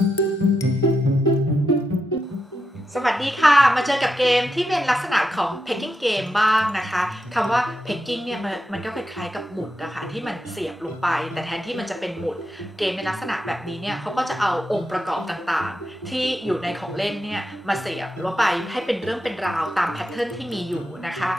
thank you สวัสดีค่ะ มาเจอกับเกมที่เป็นลักษณะของ pecking game บ้างนะคะคำว่า pecking เนี่ยมันก็คล้ายๆกับหมุดนะคะที่มันเสียบลงไป แต่แทนที่มันจะเป็นหมุดเกมในลักษณะแบบนี้เนี่ยเขาก็จะเอาองค์ประกอบต่างๆ ที่อยู่ในของเล่นเนี่ยมาเสียบลงไปให้เป็นเรื่องเป็นราวตามแพทเทิร์นที่มีอยู่นะคะ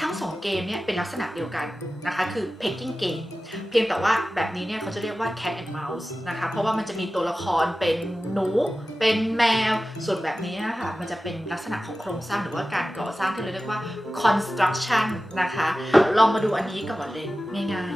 ทั้งสองเกมเนี่ยเป็นลักษณะเดียวกันนะคะคือ pecking game เพียงแต่ว่าแบบนี้เนี่ยเขาจะเรียกว่า cat and mouse นะคะเพราะว่ามันจะมีตัวละครเป็นหนูเป็นแมวส่วนแบบนี้นะคะมันจะเป็นลักษณะของโครงสร้างหรือว่าการก่อสร้างที่เราเรียกว่า construction นะคะ ลองมาดูอันนี้ก่อนเลยง่าย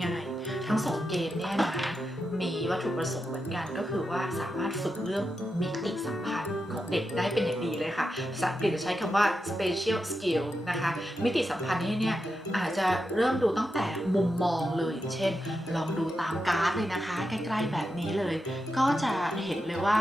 ๆง่ายๆทั้งสองเกมเนี่ยนะมีวัตถุประสงค์เหมือนกันก็คือว่าสามารถฝึกเรื่องมิติสัมพันธ์ของเด็กได้เป็นอย่างดีเลยค่ะภาษาอังกฤษจะใช้คำว่า spatial skill นะคะ มิติสัมพันธ์นี้เนี่ยอาจจะเริ่มดูตั้งแต่มุมมองเลย เช่น ลองดูตามการ์ดเลยนะคะ ใกล้ๆแบบนี้เลย ก็จะเห็นเลยว่า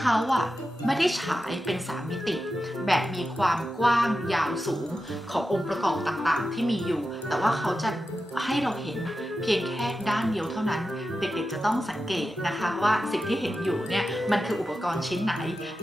เขาอะไม่ได้ฉายเป็นสามมิติ แบบมีความกว้างยาวสูงขององค์ประกอบต่างๆ ที่มีอยู่ แต่ว่าเขาจะให้เราเห็นเพียงแค่ด้านเดียวเท่านั้น เด็กๆจะต้องสังเกตนะคะว่าสิ่งที่เห็นอยู่เนี่ยมันคืออุปกรณ์ชิ้นไหน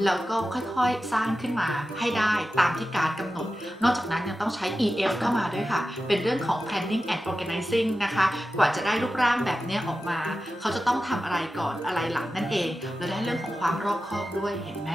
แล้วก็ค่อยๆสร้างขึ้นมาให้ได้ตามที่การกำหนด นอกจากนั้นยังต้องใช้ EF เข้ามาด้วยค่ะ เป็นเรื่องของ planning and organizing นะคะ กว่าจะได้รูปร่างแบบนี้ออกมา เขาจะต้องทำอะไรก่อนอะไรหลังนั่นเอง แล้วได้เรื่องของความรอบคอบด้วยเห็นไหม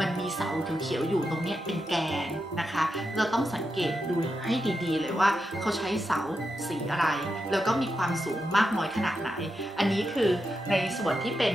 มันมีเสาเขียวๆอยู่ตรงนี้เป็นแกนนะคะ เราต้องสังเกตดูให้ดีๆ เลยว่าเขาใช้เสาสีอะไร แล้วก็มีความสูงมากน้อยขนาดไหน อันนี้คือในส่วนที่เป็น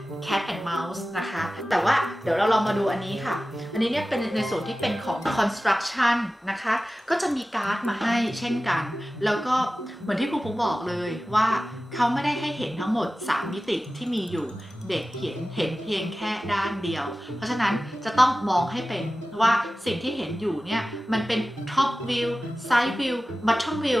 cat and mouse นะคะ แต่ว่าเดี๋ยวเราลองมาดูอันนี้ค่ะ อันนี้เนี่ยเป็นในส่วนที่เป็นของ construction นะคะ ก็จะมีการ์ดมาให้เช่นกัน แล้วก็เหมือนที่ครูปุ๊กบอกเลยว่าเขาไม่ได้ให้เห็นทั้งหมด 3 มิติที่มีอยู่เด็กเห็นเห็นเพียงแค่ด้านเดียว เพราะฉะนั้นจะต้องมองให้เป็น ว่าสิ่งที่เห็นอยู่เนี่ยมันเป็น top view side view bottom view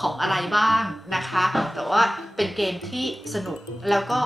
ของอะไรบ้างนะคะ แต่ว่าเป็นเกมที่สนุกแล้วก็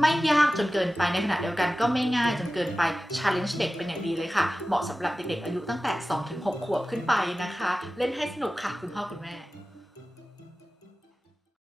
ไม่ยากจนเกินไปในขณะเดียวกันก็ไม่ง่ายจนเกินไป challenge เด็กเป็นอย่างดีเลยค่ะ เหมาะสำหรับเด็กๆอายุตั้งแต่ 2-6 ขวบขึ้นไปนะคะ เล่นให้สนุกค่ะคุณพ่อคุณแม่